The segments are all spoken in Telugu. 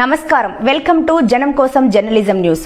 నమస్కారం. వెల్కమ్ టు జనం కోసం జర్నలిజం న్యూస్.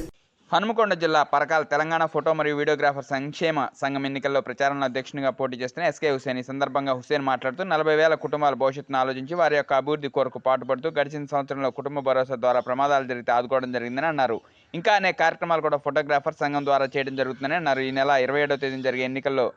హనుమకొండ జిల్లా పరకాల తెలంగాణ ఫోటో మరియు వీడియోగ్రాఫర్ సంక్షేమ సంఘం ఎన్నికల్లో ప్రచారంలో అధ్యక్షునిగా పోటీ చేస్తున్న ఎస్కే హుసేన్ ఈ సందర్భంగా హుసేన్ మాట్లాడుతూ నలభై వేల కుటుంబాల భవిష్యత్తును ఆలోచించి వారి యొక్క అభివృద్ధి కొరకు పాటుపడుతూ గడిచిన సంవత్సరంలో కుటుంబ భరోసా ద్వారా ప్రమాదాలు జరిగితే ఆదుకోవడం జరిగిందని అన్నారు. ఇంకా అనేక కార్యక్రమాలు కూడా ఫోటోగ్రాఫర్ సంఘం ద్వారా చేయడం జరుగుతుందని అన్నారు. ఈ నెల ఇరవై ఏడవ తేదీన జరిగే ఎన్నికల్లో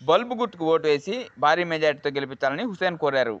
బల్బు గుర్తుకు ఓటు వేసి భారీ మెజార్టీతో గెలిపించాలని హుసేన్ కోరారు.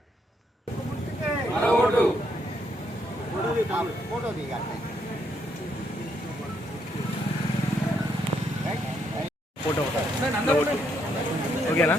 ఓకేనా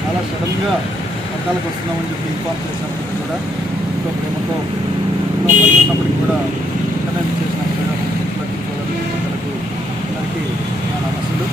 చాలా సడన్గా పద్నాలుగు వస్తున్నామని చెప్పి ఇన్ఫార్మ్ చేసినప్పటికీ కూడా ఎంతో ప్రేమతో ఎన్నో పనులు ఉన్నప్పటికీ కూడా ఇంటర్నెట్ చేసిన ప్రజలకు అందరికీ నా నమస్సులు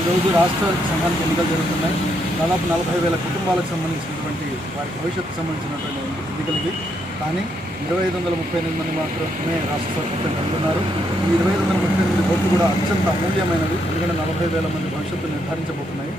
ఈరోజు రాష్ట్ర సంఘానికి ఎన్నికలు జరుగుతున్నాయి. దాదాపు నలభై వేల కుటుంబాలకు సంబంధించినటువంటి వారి భవిష్యత్తుకు సంబంధించినటువంటి ఎన్నికలకి కానీ ఇరవై ఐదు వందల ముప్పై ఎనిమిది మంది మాత్రమే రాష్ట్ర సర్పంచ్ ఉన్నారు ఈ ఇరవై ఐదు వందల ముప్పై ఎనిమిది ఓట్లు కూడా అత్యంత అమూల్యమైనవి ఎందుకంటే నలభై వేల మంది భవిష్యత్తు నిర్ధారించబోతున్నాయి.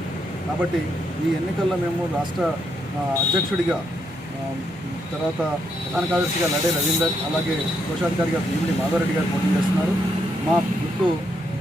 కాబట్టి ఈ ఎన్నికల్లో మేము రాష్ట్ర అధ్యక్షుడిగా తర్వాత ప్రధాన కార్యదర్శిగా లడే రవీందర్ అలాగే కోశాధికారిగా భీమిడి మాధవరెడ్డి గారు పోటీ చేస్తున్నారు. మా గుర్తు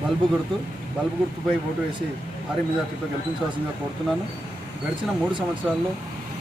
బల్బు గుర్తు బల్బు గుర్తుపై ఓటు వేసి భారీ మెజార్టీతో గెలిపించవలసిందిగా కోరుతున్నాను. గడిచిన మూడు సంవత్సరాల్లో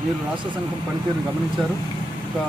మీరు రాష్ట్ర సంఘం పనితీరును గమనించారు. ఒక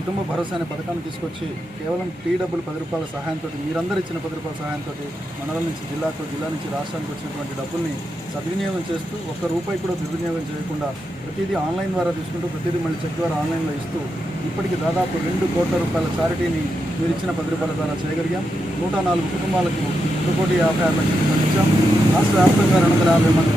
కుటుంబ భరోసా అనే పథకాన్ని తీసుకొచ్చి కేవలం టీ డబ్బులు పది రూపాయల సహాయంతో మీరందరూ ఇచ్చిన పది రూపాయల సహాయంతో మండలం నుంచి జిల్లాకు జిల్లా నుంచి రాష్ట్రానికి వచ్చినటువంటి డబ్బుల్ని సద్వినియోగం చేస్తూ ఒక్క రూపాయి కూడా దుర్వినియోగం చేయకుండా ప్రతిదీ ఆన్లైన్ ద్వారా తీసుకుంటూ ప్రతిదీ మళ్ళీ చెక్ ద్వారా ఆన్లైన్లో ఇస్తూ ఇప్పటికి దాదాపు రెండు కోట్ల రూపాయల చారిటీని మీరు ఇచ్చిన పది రూపాయల ద్వారా చేయగలిగాం. నూట నాలుగు కుటుంబాలకు ఒక కోటి యాభై ఆరు లక్షల రూపాయలు ఇచ్చాం రాష్ట్ర వ్యాప్తంగా రెండు వందల యాభై మంది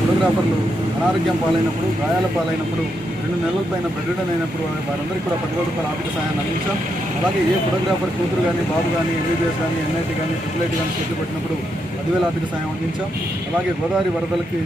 ఫోటోగ్రాఫర్లు అనారోగ్యం పాలైనప్పుడు గాయాల పాలైనప్పుడు రెండు నెలల పైన బెడ్రిడన్ అయినప్పుడు వారందరికీ కూడా పది రూపాయల ఆర్థిక సహాయాన్ని అందించాం. అలాగే ఏ ఫోటోగ్రాఫర్ కూతురు కానీ బాబు కానీ ఎంబీబీఎస్ కానీ ఎన్ఐటీ కానీ ట్రిపుల్ఐటీ కానీ చేతులు పెట్టినప్పుడు పదివేల ఆర్థిక సహాయం అందించాం. అలాగే గోదావరి వరదలకి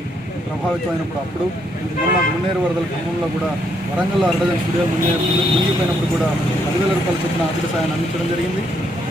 ప్రభావితం అయినప్పుడు అప్పుడు మొన్న మున్నేరు వరదల క్రమంలో కూడా వరంగల్ అరడజన్ స్టూడియో మున్నేరు మునిగిపోయినప్పుడు కూడా పదివేల రూపాయల చొప్పున ఆర్థిక సహాయాన్ని అందించడం జరిగింది.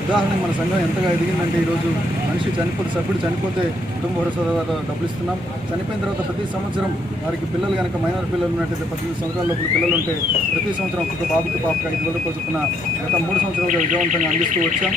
ఉదాహరణకు మన సంఘం ఎంతగా ఎదిగిందంటే ఈరోజు మనిషి చనిపోతే సభ్యుడు చనిపోతే కుటుంబ భరోసా ద్వారా డబ్బులు ఇస్తున్నాం. చనిపోయిన తర్వాత ప్రతి సంవత్సరం వారికి పిల్లలు కనుక మైనర్ పిల్లలు ఉన్నట్టయితే పద్దెనిమిది సంవత్సరాల లోపల పిల్లలు ఉంటే ప్రతి సంవత్సరం ఒక్కొక్క బాబుకి పాపకి ఐదు వేల రూపాయలు చొప్పున గత మూడు సంవత్సరాలుగా విజయవంతంగా అందిస్తూ వచ్చాం.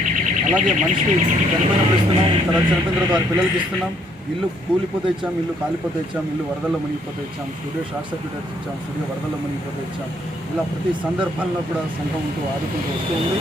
అలాగే మనిషి చనిపోయినప్పుడు ఇస్తున్నాం తర్వాత చనిపోయిన తర్వాత వారి పిల్లలకి ఇస్తున్నాం. ఇల్లు కూలిపోతే ఇచ్చాం ఇల్లు కాలిపోతే ఇచ్చాం ఇల్లు వరదల్లో మునిగిపోతే ఇచ్చాం స్టూడియో షార్ట్ సర్క్యూట్ ఇచ్చాం స్టూడియో వరదల్లో మునిగిపోతే ఇచ్చాం. ఇలా ప్రతి సందర్భంలో కూడా సంఘం ఉంటూ ఆదుకుంటూ వస్తూ ఉంది.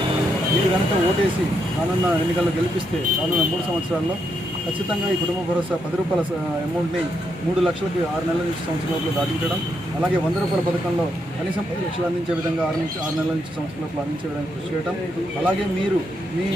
మీరు కనుక ఓటేసి రానున్న ఎన్నికల్లో గెలిపిస్తే రానున్న మూడు సంవత్సరాల్లో ఖచ్చితంగా ఈ కుటుంబ భరోసా పది రూపాయల అమౌంట్ని మూడు లక్షలకి ఆరు నెలల నుంచి సంవత్సరం లోపల దాటించడం అలాగే వంద రూపాయల పథకంలో కనీసం పది లక్షలు అందించే విధంగా ఆరు నుంచి ఆరు నెలల నుంచి సంవత్సరం లోపల అందించే విధంగా కృషి చేయడం అలాగే మీరు మీ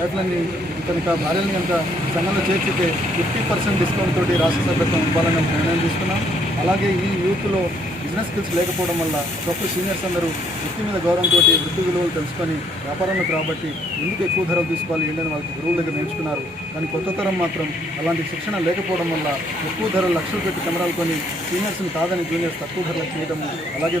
రేట్లని కనుక భార్యలను కనుక సంఘంలో చేర్చితే ఫిఫ్టీ పర్సెంట్ డిస్కౌంట్ తోటి రాష్ట్ర సభ్యత్వం ఇవ్వాలని నిర్ణయం తీసుకున్నాం. అలాగే ఈ యూత్లో బిజినెస్ స్కిల్స్ లేకపోవడం వల్ల ఒకప్పుడు సీనియర్స్ అందరూ వృత్తి మీద గౌరవంతో వృత్తి విలువలు తెలుసుకొని వ్యాపారంలోకి రాబట్టి ఎందుకు ఎక్కువ ధరలు తీసుకోవాలి ఏంటని వాళ్ళకి గురువుల దగ్గర నేర్చుకున్నారు. కానీ కొత్త తరం మాత్రం అలాంటి శిక్షణ లేకపోవడం వల్ల ఎక్కువ ధరలు లక్షలు పెట్టి కెమెరాలు కొని సీనియర్స్ని కాదని జూనియర్స్ తక్కువ ధరలకు చేయడం అలాగే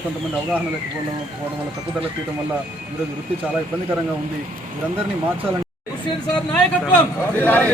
కొంతమంది అవగాహన లేకపోవడం పోవడం వల్ల తక్కువ ధరలకు తీయడం వల్ల ఈరోజు వృత్తి చాలా ఇబ్బందికరంగా ఉంది. వీరందరినీ మార్చాలని హుస్సేన్ సార్ నాయకత్వం.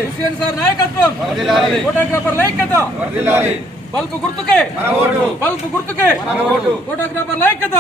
హుస్సేన్ సార్ నాయకత్వం. ఫోటోగ్రాఫర్ ఐక్యత బల్బు గుర్తుకే. బల్బు గుర్తుకే. ఫోటోగ్రాఫర్ ఐక్యత